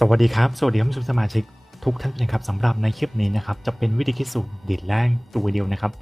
สวัสดีครับ สวัสดีท่านผู้ชมสมาชิกทุกท่านนะครับสำหรับในคลิปนี้นะครับจะเป็นวิธีคิดสูตรดิดแรงตัวเดียวนะครับ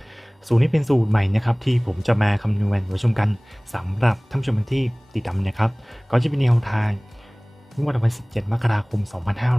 สูตรนี้เป็นสูตรใหม่นะครับที่ผมจะมาคำนวณไว้ชมกันสำหรับท่านผู้ชมที่ติดตามนะครับก็จะเป็นแนวทางงวดวัน 17 มกราคม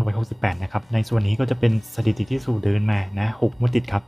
2568 นะครับ ในส่วนนี้ก็จะเป็นสถิติที่สูตรเดินมานะ6งวดติดครับ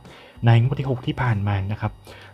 ในงวดที่ 6 ที่ผ่านมานะครับ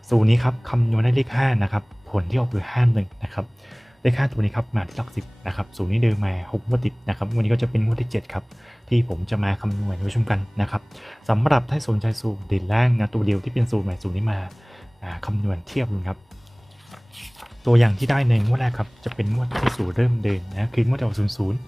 สูตรนี้ครับคำนวณได้เลข 5 นะครับ ผลที่ออกคือ 51 นะครับ เลข5ตัวนี้ครับมาที่หลักสิบนะครับสูตรนี้เดินมา6งวดติดนะครับวันนี้ก็จะเป็นงวดที่ 7 ครับ ที่ผมจะมาคำนวณไว้ชมกันนะครับสำหรับถ้าสนใจสูตรเด่นแรกนะตัวเดียวที่เป็นสูตรใหม่สูตรนี้มาคำนวณเทียบดูครับ ตัวอย่างที่ได้ในงวดแรกครับจะเป็นงวดที่สูตรเริ่มเดินนะคืองวดที่ออกศูนย์ศูนย์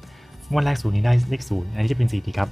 งวดแรกสูตรนี้ได้เลขศูนย์อันนี้จะเป็นสี่ทีครับ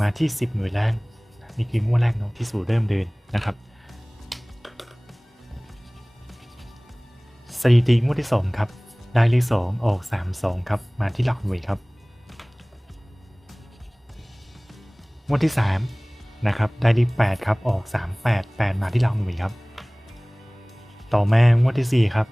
มาที่ 10 หน่วยแรกนี่คืองวดแรกเนาะที่สูตรเริ่มเดินนะครับสถิติงวดที่สองครับ ได้เลขสองออกสามสองครับ มาที่หลักหน่วยครับงวดที่3นะครับ ได้ที่8ครับ ออก3 8 8มาที่หลักหน่วยครับ ต่อมางวดที่4ครับ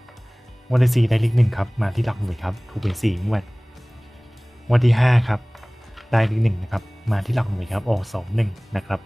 งวดที่4ได้เลข1ครับ มาที่หลักหน่วยครับ ถูกเป็น4งวดงวดที่5ครับ ได้เลข1นะครับ มาที่หลักหน่วยครับ ออก2 1นะครับ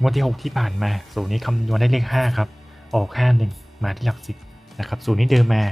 งวดที่ 6 ที่ผ่านมา สูตรนี้คำนวณได้เลข 5 ครับ ออก 5 1 มาที่หลัก 10 นะครับสูตรนี้เดิมมา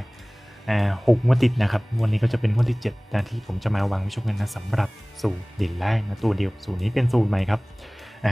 หกงวดติดนะครับ วันนี้ก็จะเป็นงวดที่7นะที่ผมจะมาวางไว้ชมกันนะสำหรับสูตรเด่นแรกนะตัวเดียวสูตรนี้เป็นสูตรใหม่ครับ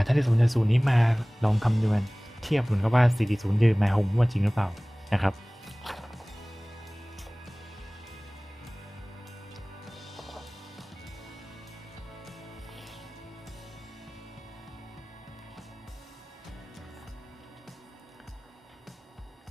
ถ้าที่สนใจสูตรนี้มาลองคำนวณเทียบดูครับว่า4 0เดิมมาหกงวดจริงหรือเปล่านะครับ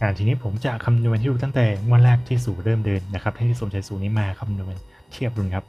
อ่าทีนี้ผมจะคำนวณให้ดูตั้งแต่งวดแรกที่สูตรเริ่มเดินนะครับให้ที่สนใจสูนี้มาคำนวณเทียบดูครับ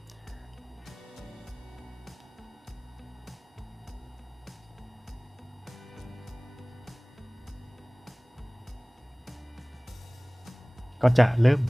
ก็จะเริ่ม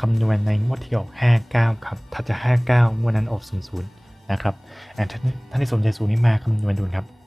คำนวณในงวดที่ออก 59 ครับ ถ้าจะ 59 งวดนั้นออก 00 นะครับอ่าท่านท่านที่สนใจสูนี้มาคำนวณดูครับ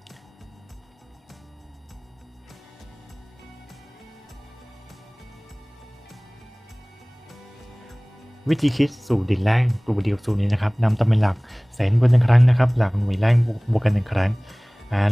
วิธีคิดสูตรดินแรงตัวเดียวสูตรนี้นะครับนำตำเป็นหลักแสนบวกหนึ่งครั้งนะครับ หลักหน่วยแรงบวกกันหนึ่งครั้ง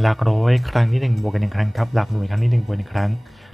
หลักร้อยครั้งที่หนึ่งบวกกันหนึ่งครั้งครับหลักหน่วยครั้งที่หนึ่งบวกหนึ่งครั้ง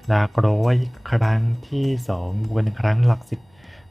หลักร้อยครั้งที่สองบวกกันหนึ่งครั้ง หลักสิบ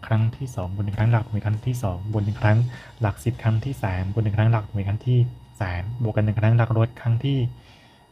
ครั้งที่สองบวกหนึ่งครั้ง หลักหน่วยครั้งที่สองบวกหนึ่งครั้ง หลักสิบครั้งที่สามบวกหนึ่งครั้งหลักหน่วยครั้งที่สามบวกกันหนึ่งครั้งหลักร้อยครั้งที่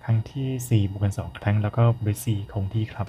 ครั้งที่สี่บวกกันสองครั้ง แล้วก็บวกสคงที่ครับ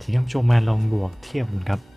ทีนี้ท่านผู้ชมมาลองบวกเทียบดูครับ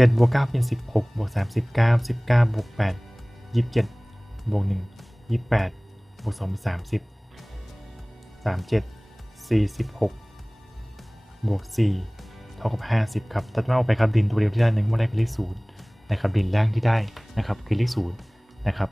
เจ็ดบวกเก้าเป็นสิบหกบวกสามสิบเก้าสิบเก้าบวกแปดยี่สิบเจ็ดบวกหนึ่งยี่สิบแปดบวกสองเป็นสามสิบสามเจ็ดสี่สิบหกบวกสี่เท่ากับห้าสิบครับตัดมาออกไปครับดินตัวเดียวที่ได้หนึ่งว่าได้เป็นเลขศูนย์นะครับดินแรกที่ได้นะครับคือเลขศูนย์นะครับ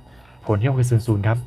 ผลที่ออกคือศูนย์ศูนย์ครับ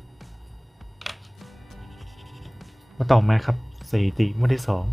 มาต่อมาครับสถิติงวดที่สอง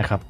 นะครับ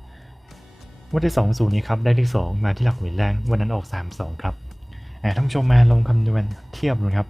วดที่2สูตรนี้ครับได้ที่ 2 มาที่หลักหน่วยแรงวันนั้นออก 3 2 ครับอ่าท่านผู้ชมมาลองคำนวณเทียบดูครับ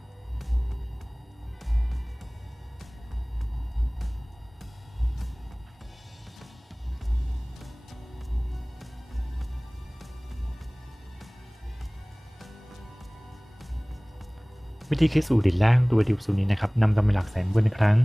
วิธีคิดสูตรดินแรกตัวดียวสูตรนี้นะครับนำตำเป็นหลักแสนบวกหนึ่งครั้ง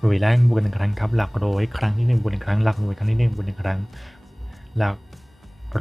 หน่วยแรกบวกกันหนึ่งครั้งครับหลักร้อยครั้งที่หนึ่งบวกหนึ่งครั้งหลักหน่วยครั้งที่หนึ่งบวกหนึ่งครั้ง หลัก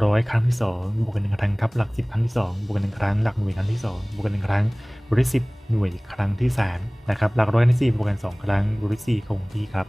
ร้อยครั้งที่สองบวกกันหนึ่งครั้งครับหลักสิบครั้งที่สองบวกกันหนึ่งครั้งหลักหน่วยครั้งที่สองบวกกันหนึ่งครั้งบวกด้วยสิบหน่วยครั้งที่สามนะครับหลักร้อยครั้งที่สี่บวกกันสองครั้งบวกด้วยสี่คงที่ครับ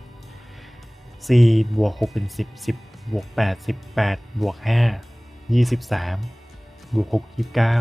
สี่บวกหกเป็นสิบสิบบวกแปดสิบแปดบวกห้ายี่สิบสามบวกหกยี่สิบเก้า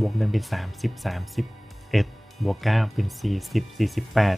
บวกหนึ่งเป็นสามสิบสามสิบเอ็ดบวกเก้าเป็นสี่สิบสี่สิบแปด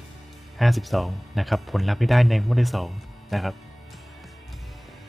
52นะครับผลลัพธ์ที่ได้ในงวดที่2นะครับ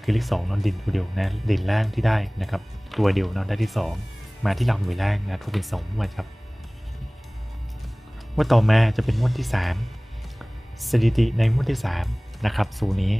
คือเลข2นอนดินตัวเดียวนะดินล่างที่ได้นะครับ ตัวเดียวนอนได้ที่ 2 มาที่หลักหน่วยล่างนะถูกเป็น2งวดครับงวดต่อมาจะเป็นงวดที่ 3 สถิติในงวดที่3นะครับสูนี้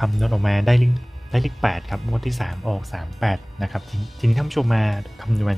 คำนวณออกมาได้เลขได้เลข8ครับงวดที่ 3 ออก 38 นะครับททีนี้ท่านผู้ชมมาคำนวณ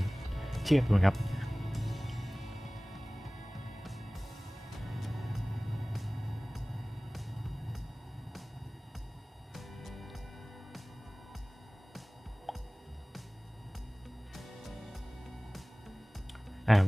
เทียบดูครับ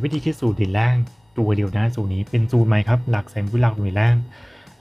วิธีคิดสูตรด่นแรกตัวเดียวนะสูตรนี้เป็นสูตรใหม่ครับหลักแสนวกหลักหน่วยแรก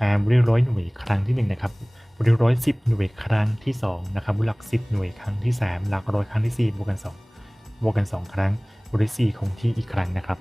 อ่าบริร้อยหน่วยครั้งที่หนึ่งนะครับบริร้อยสิบหน่วยครั้งที่สองนะครับบริหลักสิบหน่วยครั้งที่สามหลักร้อยครั้งที่สี่บวกกันสองบวกกันสองครั้งบริสี่คงที่อีกครั้งนะครับ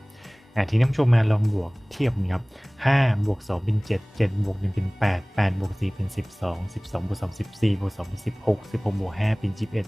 ทีนี้ท่นผู้ชมมาลองบวกเทียบนะครับห้าบวกสองเป็นเจ็ดเจ็ดบวกหนึ่งเป็นแปดแปดบวกสี่เป็นสิบสองสิบสองบวกสองสิบสี่บวกสองเป็นสิบหกสิบหกบวกห้าเป็นยี่สิบเอ็ด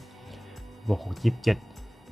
บวกหกยี่สิบเจ็ด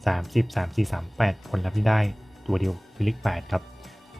สามสิบสามสี่สามแปดผลลัพธ์ที่ได้ ตัวเดียวคือเลขแปดครับ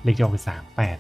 เลขที่ออกคือสามแปด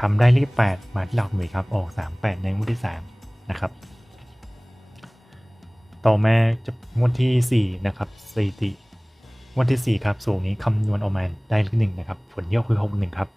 ทำได้เลขแปดมาที่หลักหน่วยครับ ออกสามแปดในงวดที่สามนะครับ ต่อมาจะงวดที่สี่นะครับสถิติงวดที่สี่ครับ สูงนี้คำนวณออกมาได้เลขหนึ่งนะครับ ผลที่ออกคือหกหนึ่งครับ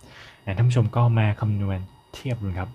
ท่านผู้ชมก็มาคำนวณเทียบดูครับ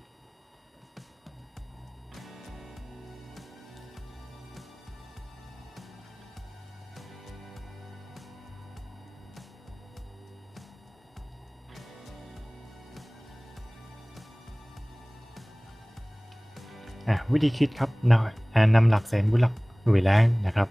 วิธีคิดครับนำอ่านำหลักแสนบวกหลักหน่วยแรกนะครับ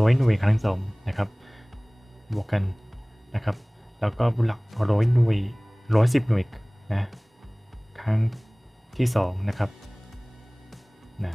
ร้อยหน่วยครั้งสองนะครับบวกกันนะครับแล้วก็บวกหลักร้อยหน่วยร้อยสิบหน่วยนะครั้งที่สองนะครับนะ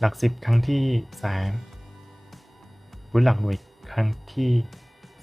หลักสิบครั้งที่สามบวกหลักหน่วยครั้งที่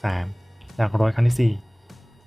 สามหลักร้อยครั้งที่สี่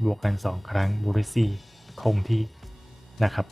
บวกกันสองครั้งบวกด้วยสี่คงที่นะครับ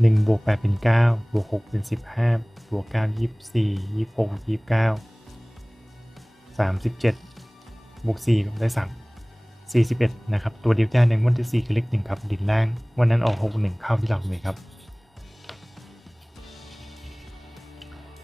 หนึ่งบวกแปดเป็นเก้าบวกหกเป็นสิบห้าบวกเก้ายี่สิบสี่ยี่หกยี่สิบเก้าสามสิบเจ็ดบวกสี่ได้สามสี่สิบเอ็ดนะครับ ตัวเดียวได้ในงวดที่สี่คือเลขหนึ่งครับ ดินล่าง วันนั้นออกหกหนึ่งเข้าที่หลักหน่วยครับ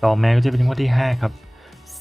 ต่อมาก็จะเป็นงวดที่ห้าครับ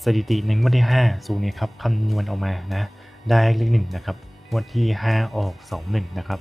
สถิติในงวดที่ห้าสูงนี้ครับคำนวณออกมานะ ได้เลขหนึ่งนะครับงวดที่ห้าออกสองหนึ่งนะครับ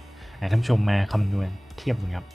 ท่านผู้ชมมาคำนวณเทียบดูครับ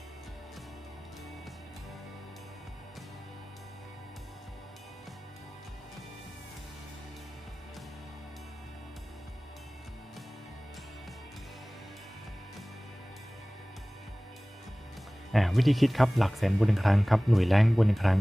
วิธีคิดครับหลักแสนบนหนึ่งครั้งครับหน่วยแรงบนหนึ่งครั้ง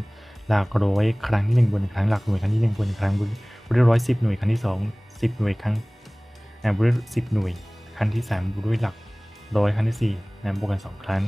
หลักร้อยครั้งที่หนึ่งบนหนึ่งครั้งหลักหน่วยครั้งที่หนึ่งบนหนึ่งครั้งบนด้วยร้อยสิบหน่วยครั้งที่สองสิบหน่วยครั้งบนด้วยสิบหน่วยครั้งที่สามบนด้วยหลักร้อยครั้งที่สี่นะบวกกันสองครั้ง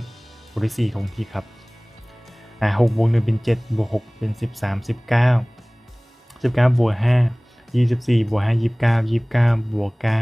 บนด้วยสี่คงที่ครับหกบวกหนึ่งเป็นเจ็ดบวกหกเป็นสิบสามสิบเก้าสิบเก้าบวกห้ายี่สิบสี่บวกห้ายี่สิบเก้ายี่สิบเก้าบวกเก้า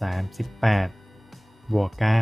สามสิบแปดบวกเก้า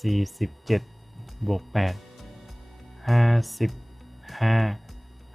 สี่สิบเจ็ด บวกแปดห้าสิบห้า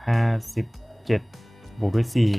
ห้าสิบเจ็ดบวกด้วยสี่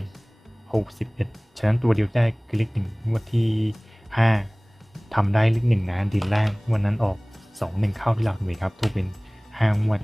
หกสิบเอ็ดฉะนั้นตัวเดียวได้คือเลขหนึ่งงวดที่ห้าทำได้เลขหนึ่งนะดินแรกงวันนั้นออกสองหนึ่งเข้าที่หลักหน่วยครับถูกเป็นห้างวด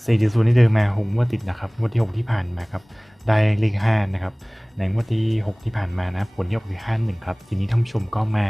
เศษส่วนที่เดินมาหงวดติดนะครับงวดที่หกที่ผ่านมาครับได้เลขห้านะครับในงวดที่หกที่ผ่านมานะผลที่ออกคือห้าหนึ่งครับทีนี้ท่านผู้ชมก็มา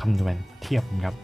คำนวณเทียบครับ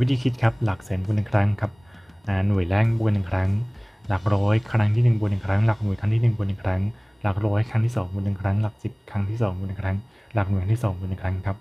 วิธีคิดครับ หลักแสนบวกหนึ่งครั้งครับหน่วยแรงบวกหนึ่งครั้ง หลักร้อยครั้งที่หนึ่งบวกหนึ่งครั้ง หลักหน่วยครั้งที่หนึ่งบวกหนึ่งครั้ง หลักร้อยครั้งที่สองบวกหนึ่งครั้ง หลักสิบครั้งที่สองบวกหนึ่งครั้ง หลักหน่วยครั้งที่สองบวกหนึ่งครั้งครับ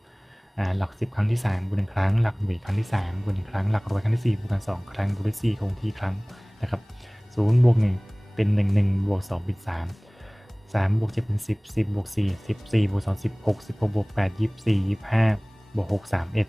หลักสิบครั้งที่สามบวกหนึ่งครั้งหลักหน่วยครั้งที่สามบวกหนึ่งครั้ง หลักร้อยครั้งที่สี่บวกกันสองครั้งบวกด้วยสี่คงที่ครั้งนะครับศูนย์บวกหนึ่งเป็นหนึ่งหนึ่งบวกสองเป็นสามสามบวกเจ็ดเป็นสิบสิบวกสี่สิบวกสองสิบวกแปดยี่สิบวกหกสามเอ็ด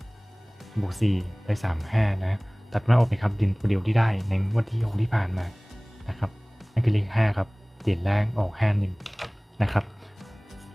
บวกสี่ได้สามห้านะตัดมาออกไปครับดินตัวเดียวที่ได้ในงวดที่หกที่ผ่านมานะครับนั่นคือเลขห้าครับเด่นแรกออกห้าหนึ่งนะครับ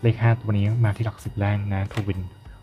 เลขห้าตัวนี้มาที่หลักสิบแรกนะถูกเป็น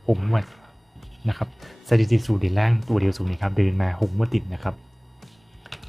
หกงวดนะครับสถิติสูตรเด่นแรกตัวเดียวสูตรนี้ครับเดินมาหกงวดติดนะครับ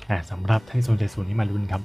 อ่าสำหรับท่านที่สนใจสูตรนี้มาลุ้นครับ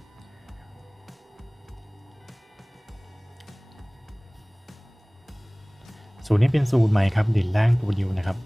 สูตรนี้เป็นสูตรใหม่ครับเด่นแรกตัวเดียวนะครับ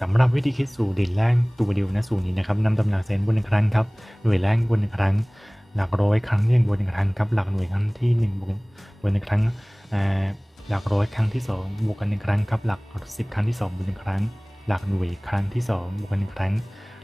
สำหรับวิธีคิดสูตรเด่นแรงตัวเดียวนะสูตรนี้นะครับนำตำหน่งเซนบนหนึ่งครั้งครับหน่วยแรงบนหนึ่งครั้ง หลักร้อยครั้งที่หนึ่งบนหนึ่งครั้งครับหลักหน่วยครั้งที่หนึ่งบนบนหนึ่งครั้งหลักร้อยครั้งที่สองบวกกันหนึ่งครั้งครับหลักสิบครั้งที่สองบนหนึ่งครั้ง หลักหน่วยครั้งที่สองบวกกันหนึ่งครั้ง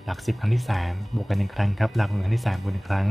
หลัก10ครั้งที่3บวกกัน1ครั้งครับหลักหน่วยครั้งที่3บวก1ครั้ง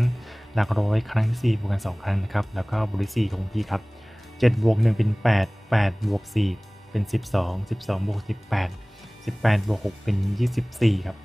หลักร้อยครั้งที่4บวกกัน2ครั้งนะครับแล้วก็บวกที่4คงที่ครับ7บวก1เป็น8 8บวก4เป็น12 12บวก18 18 บวก 6 เป็น 24 ครับ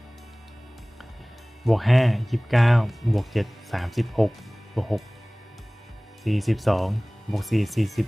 บวก 5 29 บวก 7 36 บวก 6 42 บวก 4 46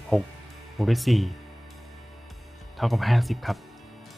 บวกด้วย 4 เท่ากับ 50 ครับ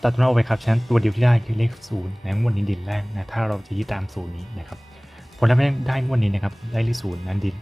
ตัดตัวนั้นออกไปครับฉะนั้นตัวเดียวที่ได้คือเลข 0 ในงวดนี้ดินแรกนะ ถ้าเราจะยึดตามศูนย์นี้นะครับ ผลลัพธ์ได้งวดนี้นะครับ ได้เลขศูนย์นั้นดิน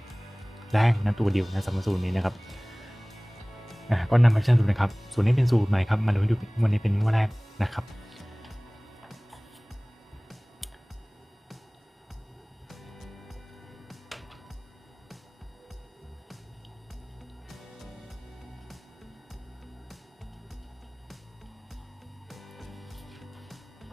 แรกนั้นตัวเดียวนะสำหรับศูนย์นี้นะครับ ก็นำมาใช้ดูนะครับศูนย์นี้เป็นสูตรใหม่ครับ มาดูให้ดูวันนี้เป็นงวดแรกนะครับ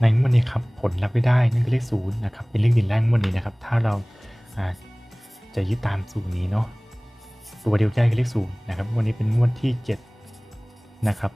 ในงวดนี้ครับผลลัพธ์ไม่ได้นั่นคือเลขศูนย์นะครับเป็นเลขดินแรกงวดนี้นะครับ ถ้าเราจะยึดตามสูตรนี้เนาะตัวเดียวได้คือเลขศูนย์นะครับวันนี้เป็นงวดที่7นะครับ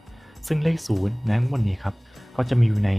ซึ่งเลขศูนย์นะงวดนี้ครับก็จะมีอยู่ใน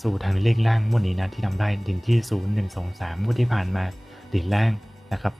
สูตรทางเลขล่างงวดนี้นะที่ทำได้ดินที่0 1 2 3งวดที่ผ่านมาดินล่างนะครับ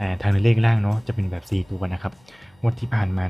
อ่าทางเลขล่างเนาะจะเป็นแบบ 4 ตัวนะครับงวดที่ผ่านมา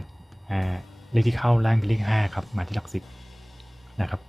เลขที่เข้าล่างเป็นเลข5ครับมาที่หลักสิบนะครับ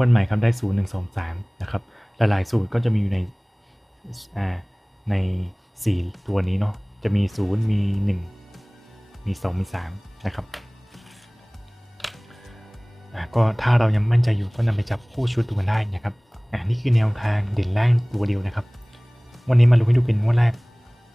วดใหม่ครับได้ 0 1 2 3 นะครับหลายๆสูตรก็จะมีอยู่ในอ่าใน 4 ตัวนี้เนาะจะมี 0 มี 1 มี 2 มี 3 นะครับอ่าก็ถ้าเรายังมั่นใจอยู่ก็นำไปจับคู่ชุดตัวกันได้นะครับอ่านี่คือแนวทางเด่นแรกตัวเดียวนะครับ วันนี้มาลงให้ดูเป็นงวดแรก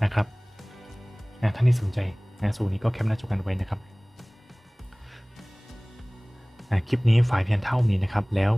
นะครับอ่าท่านที่สนใจนะสูตรนี้ก็แคปหน้าจอกันไว้นะครับ คลิปนี้ฝ่ายเพียงเท่านี้นะครับ แล้ว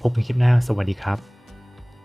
พบกันคลิปหน้าสวัสดีครับ